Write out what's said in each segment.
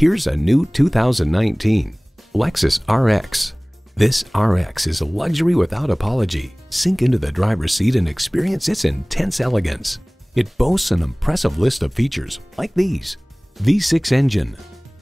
Here's a new 2019 Lexus RX. This RX is a luxury without apology. Sink into the driver's seat and experience its intense elegance. It boasts an impressive list of features like these. V6 engine,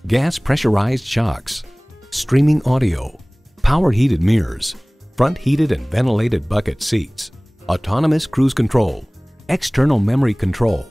gas pressurized shocks, streaming audio, power heated mirrors, front heated and ventilated bucket seats, autonomous cruise control, external memory control,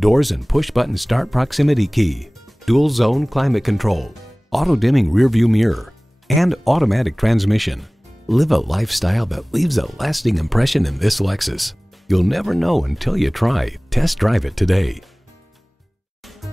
doors and push button start proximity key, dual zone climate control, auto dimming rearview mirror, and automatic transmission. Live a lifestyle that leaves a lasting impression in this Lexus. You'll never know until you try. Test drive it today.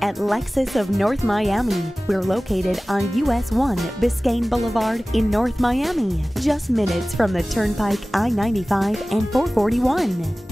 At Lexus of North Miami, we're located on US 1 Biscayne Boulevard in North Miami, just minutes from the Turnpike I 95 and 441.